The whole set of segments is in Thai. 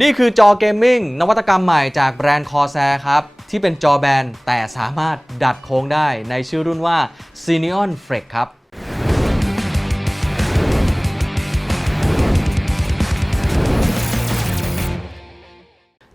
นี่คือจอเกมมิ่งนวัตกรรมใหม่จากแบรนด์คอแซครับ ที่เป็นจอแบนแต่สามารถดัดโค้งได้ในชื่อรุ่นว่า Cineon Flex ครับ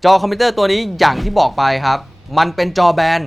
จอคอมพิวเตอร์ตัวนี้อย่างที่บอกไปครับ มันเป็นจอแบน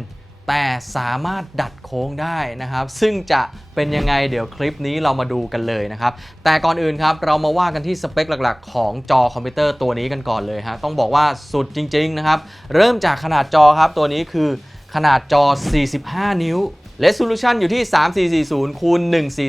แต่สามารถดัดโค้งได้นะครับ ซึ่งจะเป็นยังไงเดี๋ยวคลิปนี้เรามาดูกันเลยนะครับ แต่ก่อนอื่นครับเรามาว่ากันที่สเปคหลักๆ ของจอคอมพิวเตอร์ตัวนี้กันก่อนเลยฮะต้องบอกว่าสุดจริง ๆ นะครับ เริ่มจากขนาดจอครับ ตัวนี้คือขนาดจอ 45 นิ้ว Resolution อยู่ที่ 3440คูณ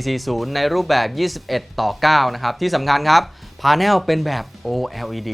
1440 ในรูปแบบ 21 ต่อ 9 นะครับ ที่สำคัญครับพา n e l เป็นแบบ OLED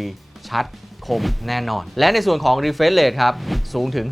ชัดคมแน่นอน และในส่วนของ refresh rate ครับ สูงถึง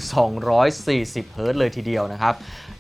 240 เฮิรต์เลยทีเดียวนะครับ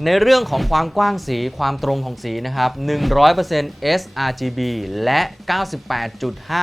ในเรื่องของความกว้างสีความตรงของสีนะครับ 100% sRGB และ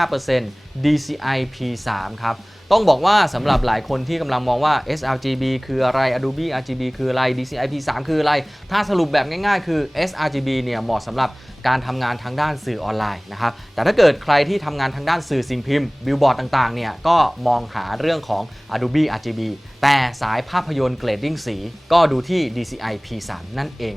98.5% DCI P3 ครับต้องบอกว่าสำหรับหลายคนที่กำลังมองว่า sRGB คืออะไร Adobe RGB คืออะไร DCI P3 คืออะไร ถ้าสรุปแบบง่ายๆ คือ sRGB เนี่ยเหมาะสำหรับการทำงานทางด้านสื่อออนไลน์นะครับ แต่ถ้าเกิดใครที่ทำงานทางด้านสื่อสิ่งพิมพ์บิลบอร์ดต่างๆเนี่ยก็มองหาเรื่องของ Adobe RGB แต่สายภาพยนตร์เกรดดิ้งสี ก็ดูที่ DCI P3 นั่นเอง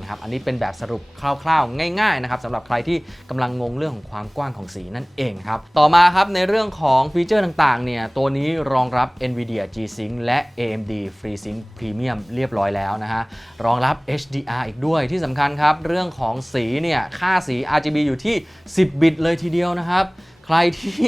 ครับ อันนี้เป็นแบบสรุปคร่าวๆ ง่ายๆนะครับสำหรับใครที่กำลังงงเรื่องของความกว้างของสีนั่นเองครับ ต่อมาครับในเรื่องของฟีเจอร์ต่างๆเนี่ยตัวนี้รองรับ NVIDIA G-Sync และ AMD FreeSync Premium เรียบร้อยแล้วนะฮะรองรับ HDR อีกด้วยที่สำคัญครับเรื่องของสีเนี่ยค่าสีี RGB อยู่ที่ 10 บิตเลยทีเดียวนะครับ ใครที่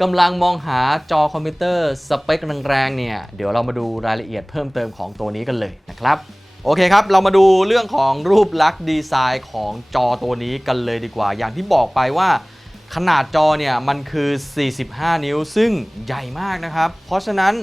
กำลังมองหาจอคอมพิวเตอร์สเปคแรงๆเนี่ย เดี๋ยวเรามาดูรายละเอียดเพิ่มเติมของตัวนี้กันเลยนะครับโอเคครับ เรามาดูเรื่องของรูปลักษณ์ดีไซน์ของจอตัวนี้กันเลยดีกว่า อย่างที่บอกไปว่า ขนาดจอเนี่ยมันคือ 45 นิ้ว ซึ่งใหญ่มากนะครับ เพราะฉะนั้น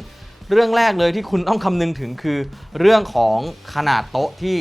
เรื่องแรกเลยที่คุณต้องคำนึงถึงคือ เรื่องของขนาดโต๊ะที่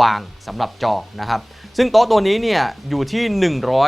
วางสำหรับจอนะครับ ซึ่งโต๊ะตัวนี้เนี่ยอยู่ที่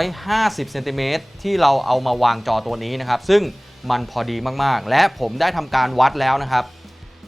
150เซนติเมตรที่เราเอามาวางจอตัวนี้นะครับ ซึ่งมันพอดีมากๆ และผมได้ทำการวัดแล้วนะครับ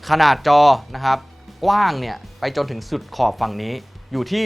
ขนาดจอนะครับกว้างเนี่ยไปจนถึงสุดขอบฝั่งนี้อยู่ที่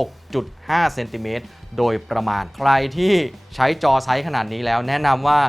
106.5เซนติเมตรโดยประมาณ ใครที่ใช้จอไซส์ขนาดนี้แล้ว แนะนำว่า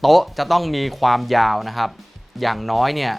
โต๊ะจะต้องมีความยาวนะครับ อย่างน้อยเนี่ย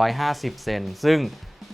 150 เซนซึ่ง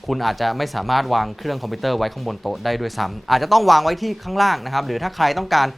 คุณอาจจะไม่สามารถวางเครื่องคอมพิวเตอร์ไว้ข้างบนโต๊ะได้ด้วยซ้ำอาจจะต้องวางไว้ที่ข้างล่างนะครับหรือถ้าใครต้องการ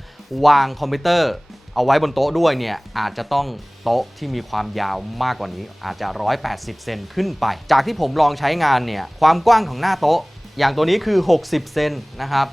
วางคอมพิวเตอร์เอาไว้บนโต๊ะด้วยเนี่ยอาจจะต้องโต๊ะที่มีความยาวมากกว่านี้ อาจจะ 180 เซนขึ้นไป จากที่ผมลองใช้งานเนี่ยความกว้างของหน้าโต๊ะ อย่างตัวนี้คือ 60 เซนนะครับ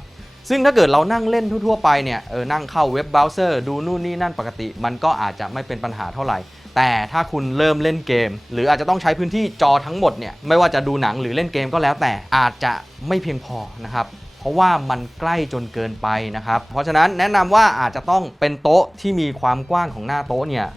ซึ่งถ้าเกิดเรานั่งเล่นทั่วๆไปเนี่ยเออนั่งเข้าเว็บเบราว์เซอร์ดูนู่นนี่นั่นปกติ มันก็อาจจะไม่เป็นปัญหาเท่าไหร่ แต่ถ้าคุณเริ่มเล่นเกม หรืออาจจะต้องใช้พื้นที่จอทั้งหมดเนี่ยไม่ว่าจะดูหนังหรือเล่นเกมก็แล้วแต่อาจจะไม่เพียงพอนะครับเพราะว่ามันใกล้จนเกินไปนะครับ เพราะฉะนั้นแนะนำว่าอาจจะต้องเป็นโต๊ะที่มีความกว้างของหน้าโต๊ะเนี่ย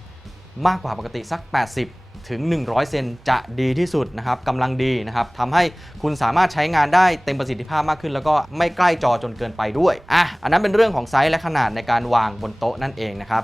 มากกว่าปกติสัก 80 ถึง 100 เซนจะดีที่สุดนะครับกำลังดีนะครับทำให้คุณสามารถใช้งานได้เต็มประสิทธิภาพมากขึ้น แล้วก็ไม่ใกล้จอจนเกินไปด้วยอะอันนั้นเป็นเรื่องของไซส์และขนาดในการวางบนโต๊ะนั่นเองนะครับ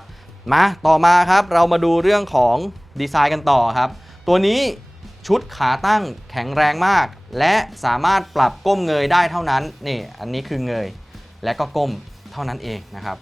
มาต่อมาครับเรามาดูเรื่องของดีไซน์กันต่อครับ ตัวนี้ชุดขาตั้งแข็งแรงมาก และสามารถปรับก้มเงยได้เท่านั้นนี่อันนี้คือเงยและก็ก้มเท่านั้นเองนะครับ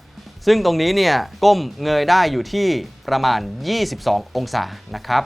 ซึ่งตรงนี้เนี่ยก้มเงยได้อยู่ที่ประมาณ 22 องศานะครับ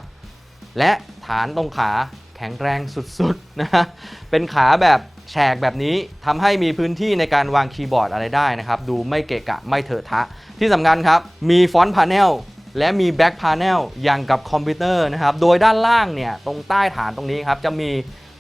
และฐานตรงขาแข็งแรงสุดๆนะฮะเป็นขาแบบ แฉกแบบนี้ทำให้มีพื้นที่ในการวางคีย์บอร์ดอะไรได้นะครับ ดูไม่เกะกะไม่เถอะทะ ที่สำคัญครับ มีฟอนต์พาเนลและมีแบ็กพาเนลอย่างกับคอมพิวเตอร์นะครับ โดยด้านล่างเนี่ย ตรงใต้ฐานตรงนี้ครับ จะมี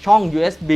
ช่อง USB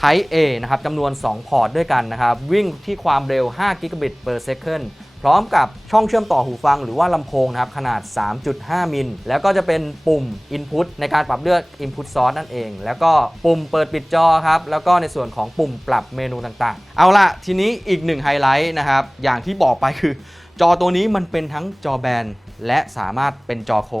Type A นะครับจำนวน 2 พอร์ตด้วยกันนะครับ วิ่งที่ความเร็ว5 g b per second พร้อมกับช่องเชื่อมต่อหูฟังหรือว่าลำโพงนะครับขนาด 3.5 มิล แล้วก็จะเป็นปุ่ม Input ในการปรับเลือก Input Source นั่นเอง แล้วก็ปุ่มเปิดปิดจอครับ แล้วก็ในส่วนของปุ่มปรับเมนูต่างๆ เอาละทีนี้อีกหนึ่งไฮไลท์นะครับ อย่างที่บอกไปคือ จอตัวนี้มันเป็นทั้งจอแบนและสามารถเป็นจอโค้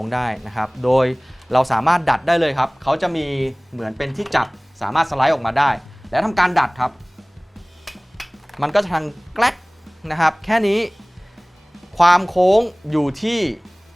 งได้นะครับ โดยเราสามารถดัดได้เลยครับ เขาจะมีเหมือนเป็นที่จับสามารถสไลด์ออกมาได้ และทำการดัดครับ มันก็จะทางแกลกนะครับ แค่นี้ ความโค้งอยู่ที่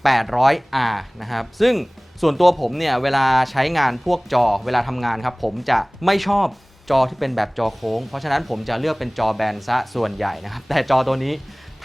800R นะครับ ซึ่งส่วนตัวผมเนี่ยเวลาใช้งานพวกจอเวลาทำงานครับ ผมจะไม่ชอบจอที่เป็นแบบจอโค้ง เพราะฉะนั้นผมจะเลือกเป็นจอแบนซะส่วนใหญ่นะครับ แต่จอตัวนี้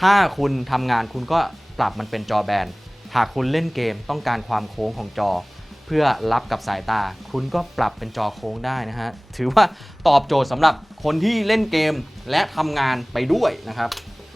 ถ้าคุณทำงานคุณก็ปรับมันเป็นจอแบน หากคุณเล่นเกมต้องการความโค้งของจอ เพื่อรับกับสายตา คุณก็ปรับเป็นจอโค้งได้นะฮะ ถือว่าตอบโจทย์สำหรับคนที่เล่นเกมและทำงานไปด้วยนะครับ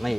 นี่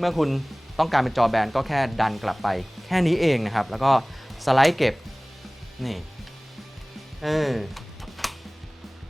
เมื่อคุณ ต้องการเป็นจอแบนก็แค่ดันกลับไป แค่นี้เองนะครับ แล้วก็สไลด์เก็บ นี่ เออ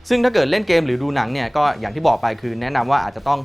ซึ่งถ้าเกิดเล่นเกมหรือดูหนังเนี่ย ก็อย่างที่บอกไปคือแนะนำว่าอาจจะต้อง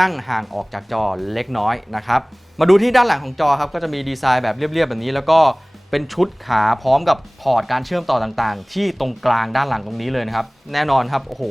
นั่งห่างออกจากจอเล็กน้อยนะครับ มาดูที่ด้านหลังของจอครับ ก็จะมีดีไซน์แบบเรียบๆแบบนี้ แล้วก็เป็นชุดขาพร้อมกับพอร์ตการเชื่อมต่อต่างๆ ที่ตรงกลางด้านหลังตรงนี้เลยนะครับ แน่นอนครับ โอ้โห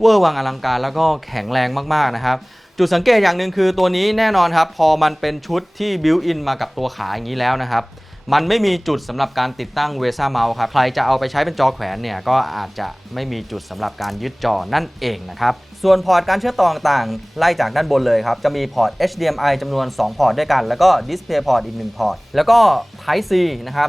เวอร์วังอลังการแล้วก็แข็งแรงมากๆนะครับ จุดสังเกตอย่างหนึ่งคือตัวนี้แน่นอนครับ พอมันเป็นชุดที่บิวอินมากับตัวขาอย่างนี้แล้วนะครับ มันไม่มีจุดสำหรับการติดตั้งเวซ่าเมาส์ครับ ใครจะเอาไปใช้เป็นจอแขวนเนี่ย ก็อาจจะไม่มีจุดสำหรับการยึดจอนั่นเองนะครับ ส่วนพอร์ตการเชื่อมต่อต่างๆ ไล่จากด้านบนเลยครับ จะมีพอร์ต HDMI จำนวน 2 พอร์ตด้วยกัน แล้วก็ Display Port อีก 1 พอร์ต แล้วก็ Type C นะครับ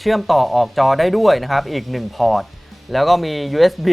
เชื่อมต่อออกจอได้ด้วยนะครับ อีก 1 พอร์ต แล้วก็มี USB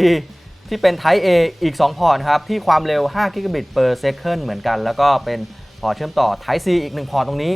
ที่เป็น Type A อีก 2 พอร์ตครับ ที่ความเร็ว 5 Gigabit per second เหมือนกัน แล้วก็เป็นพอร์ตเชื่อมต่อ Type C อีก 1 พอร์ตตรงนี้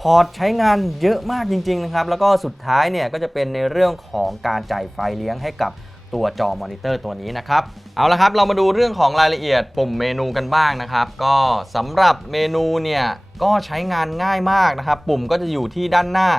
พอร์ตใช้งานเยอะมากจริง ๆ นะครับ แล้วก็สุดท้ายเนี่ยก็จะเป็นในเรื่องของการจ่ายไฟเลี้ยงให้กับตัวจอมอนิเตอร์ตัวนี้นะครับ เอาละครับ เรามาดูเรื่องของรายละเอียดปุ่มเมนูกันบ้างนะครับ ก็สำหรับเมนูเนี่ยก็ใช้งานง่ายมากนะครับ ปุ่มก็จะอยู่ที่ด้านหน้า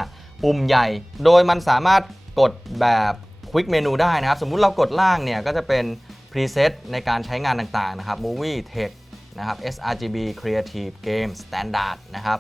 ปุ่มใหญ่ โดยมันสามารถกดแบบควิกเมนูได้นะครับ สมมุติเรากดล่างเนี่ยก็จะเป็น พรีเซตในการใช้งานต่างๆนะครับ Movie Text นะครับ sRGB Creative Game Standard นะครับ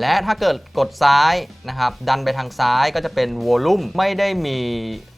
และถ้าเกิดกดซ้ายนะครับ ดันไปทางซ้ายก็จะเป็นวอลลุ่มไม่ได้มี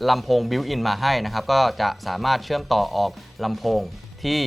ลำโพงบิวอินมาให้นะครับ ก็จะสามารถเชื่อมต่อออกลำโพงที่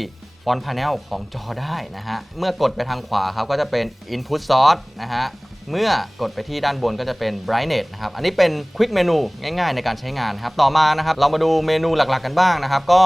ฟอนต์พาเนลของจอได้นะฮะ เมื่อกดไปทางขวาครับก็จะเป็น Input Source นะฮะ เมื่อกดไปที่ด้านบนก็จะเป็น Brightness นะครับ อันนี้เป็น Quick Menu ง่ายๆ ในการใช้งานครับ ต่อมานะครับ เรามาดูเมนูหลักๆกันบ้างนะครับ ก็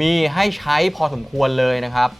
มีให้ใช้พอสมควรเลยนะครับ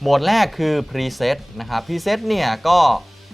โหมดแรกคือ Preset นะครับ Preset เนี่ยก็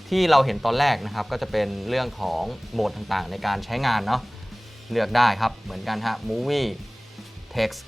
ที่เราเห็นตอนแรกนะครับก็จะเป็นเรื่องของโหมดต่างๆ ในการใช้งานเนาะเลือกได้ครับ เหมือนกันฮะ Movie Text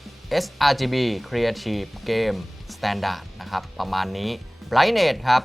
sRGB Creative Game Standard นะครับ ประมาณนี้ Brightness ครับ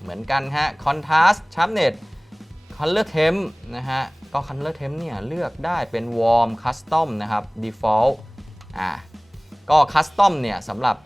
เหมือนกันฮะ Contrast Sharpness Color Temp นะฮะ ก็ Color Temp เนี่ย เลือกได้เป็น Warm Custom นะครับ Default อ่า ก็ Custom เนี่ยสำหรับ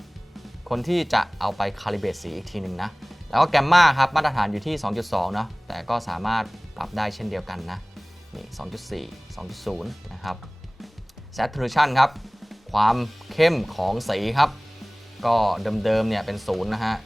คนที่จะเอาไปคาลิเบตสีอีกทีหนึ่งนะ แล้วก็แกมมาครับมาตรฐานอยู่ที่ 2.2 เนาะแต่ก็สามารถปรับได้เช่นเดียวกันนะนี่2.4 2.0 นะครับ saturation ครับ ความเข้มของสีครับ ก็เดิมๆเนี่ยเป็นศูนย์นะฮะ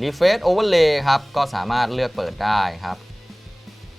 refresh overlay ครับ ก็สามารถเลือกเปิดได้ครับ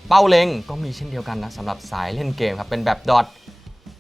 เป้าเล็งก็มีเช่นเดียวกันนะสำหรับสายเล่นเกมครับ เป็นแบบดอท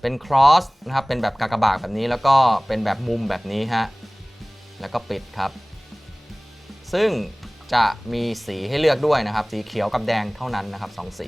เป็น cross นะครับเป็นแบบกากบาทแบบนี้แล้วก็เป็นแบบมุมแบบนี้ฮะแล้วก็ปิดครับ ซึ่งจะมีสีให้เลือกด้วยนะครับ สีเขียวกับแดงเท่านั้นนะครับสองสี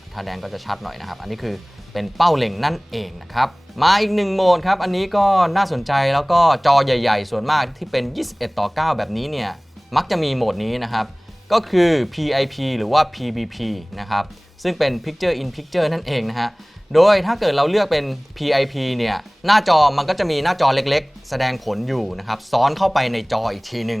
ถ้าแดงก็จะชัดหน่อยนะครับ อันนี้คือเป็นเป้าเล็งนั่นเองนะครับ มาอีกหนึ่งโหมดครับ อันนี้ก็น่าสนใจแล้วก็จอใหญ่ ๆ ส่วนมากที่เป็น 21 ต่อ 9 แบบนี้เนี่ย มักจะมีโหมดนี้นะครับ ก็คือ PIP หรือว่า PBP นะครับ ซึ่งเป็น Picture in Picture นั่นเองนะฮะ โดยถ้าเกิดเราเลือกเป็น PIP เนี่ยหน้าจอมันก็จะมีหน้าจอเล็กๆ แสดงผลอยู่นะครับซ้อนเข้าไปในจออีกทีหนึ่ง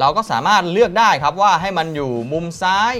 เราก็สามารถเลือกได้ครับว่าให้มันอยู่มุมซ้าย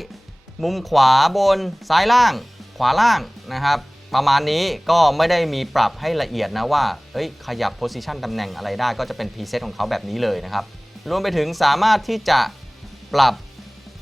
มุมขวาบนซ้ายล่าง ขวาล่างนะครับประมาณนี้ก็ไม่ได้มีปรับให้ละเอียดนะว่าเอ้ยขยับ position ตำแหน่งอะไรได้ก็จะเป็น preset ของเขาแบบนี้เลยนะครับรวมไปถึงสามารถที่จะปรับ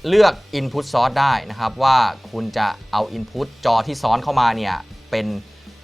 เลือก Input Source ได้นะครับว่าคุณจะเอา Input จอที่ซ้อนเข้ามาเนี่ยเป็น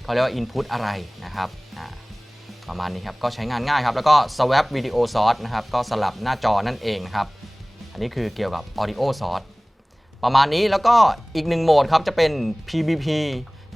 เขาเรียกว่า Input อะไรนะครับประมาณนี้ครับก็ใช้งานง่ายครับ แล้วก็ Swap Video Source นะครับก็สลับหน้าจอนั่นเองนะครับอันนี้คือเกี่ยวกับ Audio Source ประมาณนี้แล้วก็อีกหนึ่งโหมดครับจะเป็น PBP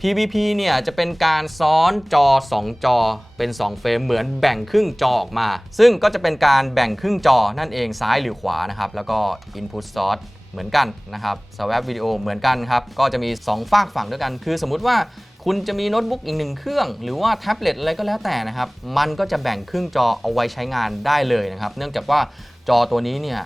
PBP เนี่ยจะเป็นการซ้อนจอ 2 จอเป็น 2 เฟรมเหมือนแบ่งครึ่งจอออกมา ซึ่งก็จะเป็นการแบ่งครึ่งจอนั่นเองซ้ายหรือขวานะครับแล้วก็ Input Source เหมือนกันนะครับ Swap Video เหมือนกันครับก็จะมี 2 ฝากฝั่งด้วยกัน คือสมมุติว่า คุณจะมีโน้ตบุ๊กอีกหนึ่งเครื่อง หรือว่าแท็บเล็ตอะไรก็แล้วแต่นะครับ มันก็จะแบ่งครึ่งจอเอาไว้ใช้งานได้เลยนะครับ เนื่องจากว่าจอตัวนี้เนี่ย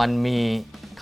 มันมี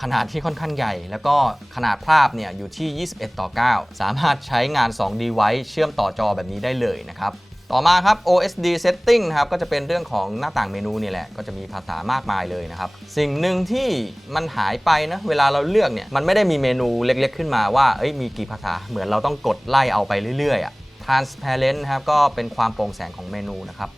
ขนาดที่ค่อนข้างใหญ่ แล้วก็ขนาดภาพเนี่ยอยู่ที่ 21 ต่อ 9 สามารถใช้งาน 2 device เชื่อมต่อจอแบบนี้ได้เลยนะครับ ต่อมาครับ OSD setting นะครับก็จะเป็นเรื่องของหน้าต่างเมนูนี่แหละ ก็จะมีภาษามากมายเลยนะครับ สิ่งหนึ่งที่มันหายไปนะ เวลาเราเลือกเนี่ย มันไม่ได้มีเมนูเล็กๆ ขึ้นมาว่าเอ้ยมีกี่ภาษาเหมือนเราต้องกดไล่เอาไปเรื่อยๆอะ transparent นะครับก็เป็นความโปร่งแสงของเมนูนะครับ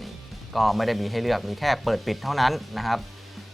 นี่ก็ไม่ได้มีให้เลือกมีแค่เปิดปิดเท่านั้นนะครับ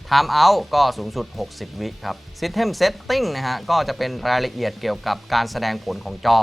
Time out ก็สูงสุด 60 วิครับ System setting นะฮะก็จะเป็นรายละเอียดเกี่ยวกับการแสดงผลของจอ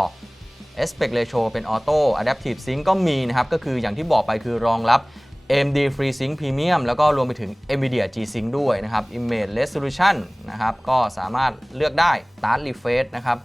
Aspect ratio เป็น Auto Adaptive Sync ก็มีนะครับ ก็คืออย่างที่บอกไปคือรองรับ AMD FreeSync Premium แล้วก็รวมไปถึง NVIDIA G-Sync ด้วยนะครับ Image Resolution นะครับ ก็สามารถเลือกได้ Start Refresh นะครับ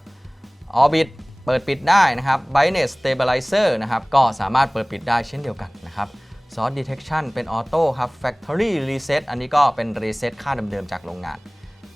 Orbit เปิดปิดได้นะครับ Brightness Stabilizer นะครับ ก็สามารถเปิดปิดได้เช่นเดียวกันนะครับ Source Detection เป็น Auto ครับ Factory Reset อันนี้ก็เป็น Reset ค่าเดิมๆจากโรงงาน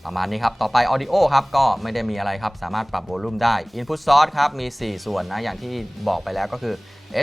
ประมาณนี้ครับ ต่อไป Audio ครับ ก็ไม่ได้มีอะไรครับ สามารถปรับโวลูมได้ Input Source ครับ มี 4 ส่วนนะ อย่างที่บอกไปแล้วก็คือ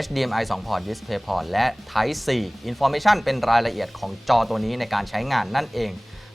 HDMI 2 พอร์ต Display Port และ Type C Information เป็นรายละเอียดของจอตัวนี้ในการใช้งานนั่นเอง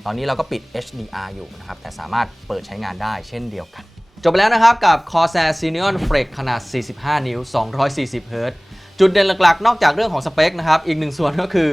ตอนนี้เราก็ปิด HDR อยู่นะครับ แต่สามารถเปิดใช้งานได้เช่นเดียวกัน จบไปแล้วนะครับกับ Corsair Xenon Flex ขนาด 45 นิ้ว 240เฮิรตซ์จุดเด่นหลักๆ นอกจากเรื่องของสเปคนะครับ อีกหนึ่งส่วนก็คือ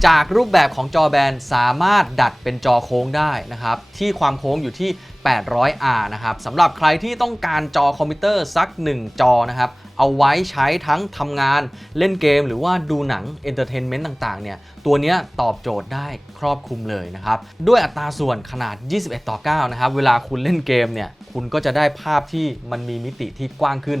จากรูปแบบของจอแบนสามารถดัดเป็นจอโค้งได้นะครับ ที่ความโค้งอยู่ที่ 800R นะครับสำหรับใครที่ต้องการจอคอมพิวเตอร์สัก 1 จอนะครับ เอาไว้ใช้ทั้งทำงานเล่นเกม หรือว่าดูหนังเอนเตอร์เทนเมนต์ต่างๆ เนี่ย ตัวเนี้ยตอบโจทย์ได้ครอบคลุมเลยนะครับ ด้วยอัตราส่วนขนาด 21 ต่อ 9 นะครับ เวลาคุณเล่นเกมเนี่ย คุณก็จะได้ภาพที่มันมีมิติที่กว้างขึ้น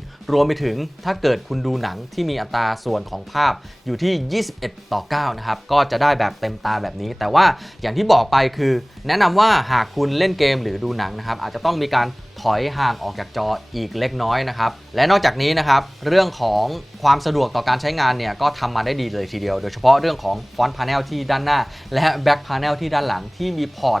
รวมไปถึงถ้าเกิดคุณดูหนังที่มีอัตราส่วนของภาพอยู่ที่ 21 ต่อ 9 นะครับ ก็จะได้แบบเต็มตาแบบนี้ แต่ว่าอย่างที่บอกไปคือ แนะนำว่าหากคุณเล่นเกมหรือดูหนังนะครับ อาจจะต้องมีการถอยห่างออกจากจออีกเล็กน้อยนะครับ และนอกจากนี้นะครับเรื่องของความสะดวกต่อการใช้งานเนี่ยก็ทำมาได้ดีเลยทีเดียว โดยเฉพาะเรื่องของฟอนต์พา n e l ที่ด้านหน้า และแบ็กพา n e l ที่ด้านหลังที่มีพอร์ต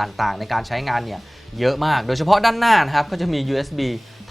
ต่างๆ ในการใช้งานเนี่ย เยอะมาก โดยเฉพาะด้านหน้านะครับก็จะมี USB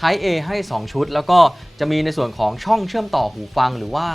Type A ให้ 2 ชุด แล้วก็จะมีในส่วนของช่องเชื่อมต่อหูฟังหรือว่า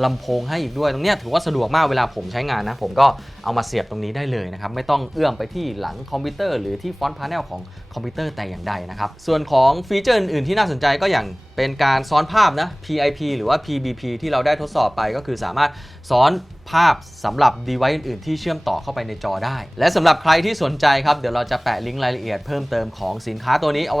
ลำโพงให้อีกด้วย ตรงนี้ถือว่าสะดวกมากเวลาผมใช้งานนะ ผมก็เอามาเสียบตรงนี้ได้เลยนะครับ ไม่ต้องเอื้อมไปที่หลังคอมพิวเตอร์หรือที่ฟอนต์พา n e l ของคอมพิวเตอร์แต่อย่างใดนะครับ ส่วนของฟีเจอร์อื่นๆที่น่าสนใจก็อย่างเป็นการซ้อนภาพนะ PIP หรือว่า PBP ที่เราได้ทดสอบไปก็คือสามารถซ้อน ภาพสำหรับ device อื่นๆ ที่เชื่อมต่อเข้าไปในจอได้ และสำหรับใครที่สนใจครับ เดี๋ยวเราจะแปะลิงก์รายละเอียดเพิ่มเติมของสินค้าตัวนี้เอาไ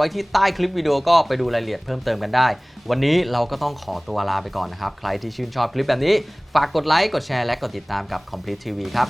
ว้ที่ใต้คลิปวิดีโอก็ไปดูรายละเอียดเพิ่มเติมกันได้ วันนี้เราก็ต้องขอตัวลาไปก่อนนะครับ ใครที่ชื่นชอบคลิปแบบนี้ ฝากกดไลค์กดแชร์และกดติดตามกับ Complete TV ครับ